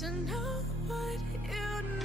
to know what you know.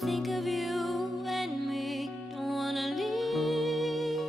think of you and me. Don't wanna leave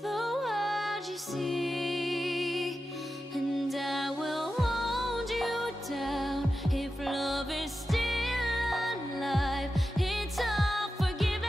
the world you see, and I will hold you down if love is still alive. It's unforgiven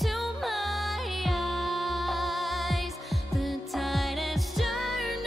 to my eyes. The tide has turned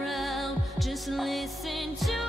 around. Just listen to.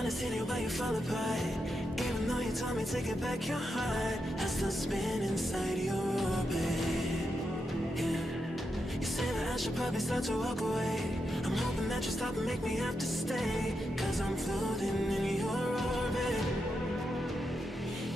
wanna see you, but you fall apart. Even though you told me to get back your heart I still spin inside your orbit. Yeah. You say that I should probably start to walk away. I'm hoping that you stop and make me have to stay Cause I'm floating in your orbit.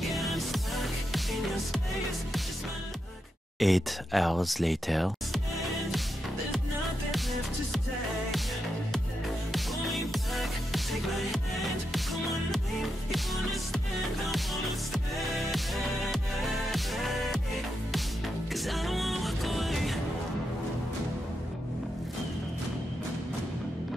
Yeah, I'm stuck in your space. Eight hours later.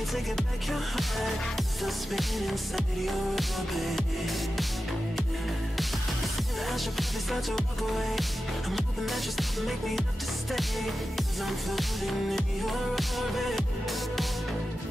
Me to get back your heart. Still spinning inside your orbit. I should probably start to walk away. I'm hoping that you and make me have to stay. Cause I'm floating in your orbit.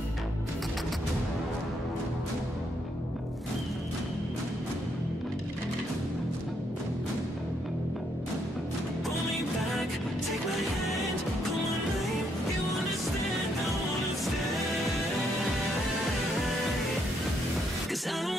Cause I don't